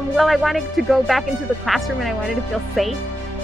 Um, well, I wanted to go back into the classroom and I wanted to feel safe.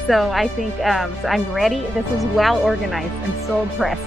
So I think um, so I'm ready. This is well organized. I'm so impressed.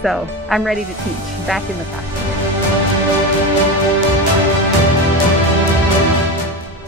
So I'm ready to teach back in the classroom.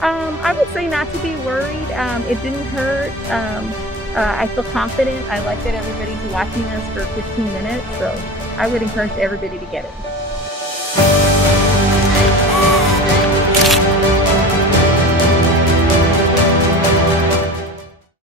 Um, I would say not to be worried. Um, it didn't hurt. Um, uh, I feel confident. I like that everybody's watching us for 15 minutes. So I would encourage everybody to get it.